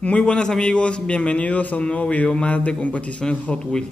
Muy buenas amigos, bienvenidos a un nuevo video más de competiciones Hot Wheels.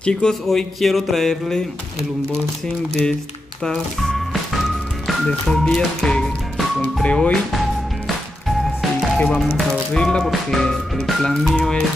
Chicos, hoy quiero traerle el unboxing de estas de estas vías que, compré hoy. Así que vamos a abrirla porque el plan mío es,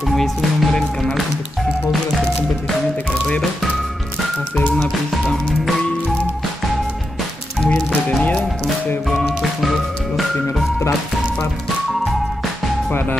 como dice un nombre del canal Competición Hot Wheels, hacer competiciones de carreras, hacer una pista para,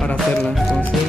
para hacerla. Entonces,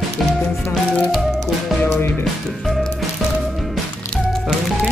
estoy pensando cómo voy a oír esto. ¿Saben qué?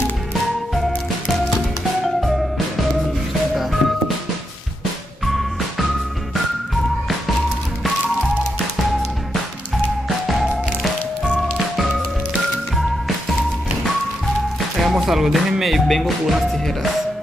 Hagamos algo, déjenme, vengo con unas tijeras.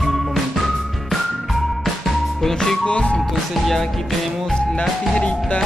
Bueno chicos, entonces ya aquí tenemos la tijerita.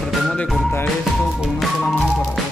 Tratemos de cortar esto con una sola mano para ver.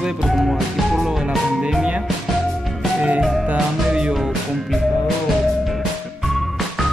Pero como aquí por lo de la pandemia está medio complicado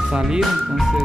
salir, entonces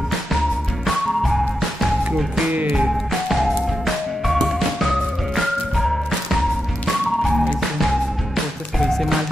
creo que se mal.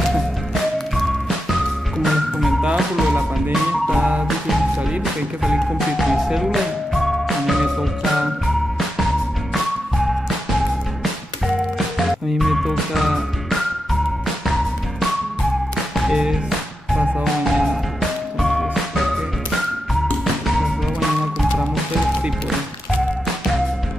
Como les comentaba, por lo de la pandemia está difícil salir, porque hay que salir con pico y cédula. y A mí me toca a mí me toca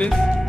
4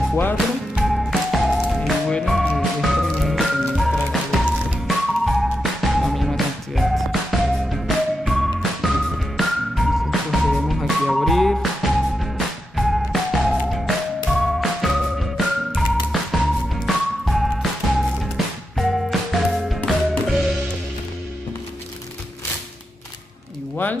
igual.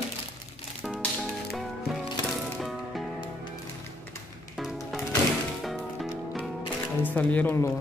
Ahí salieron los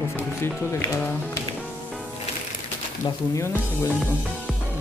los de cada las uniones bueno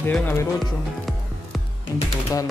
deben haber 8 en total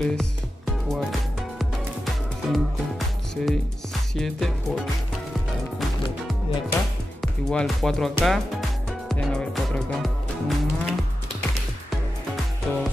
3, 4, 5, 6, 7, 8. Y acá, igual 4 acá. Deben haber 4 acá. 1, 2,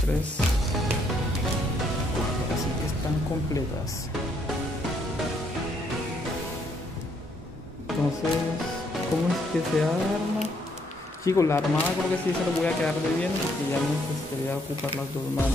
3. Así que están completas. Entonces, ¿cómo es que se arma? Chicos, la armada creo que sí se lo voy a quedar debiendo porque ya no necesitaría ocupar las dos manos.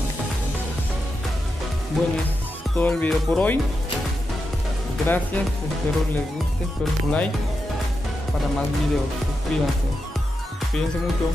Bueno, es todo el video por hoy. Gracias, espero les guste, espero su like. Para más videos, suscríbanse. Cuídense mucho.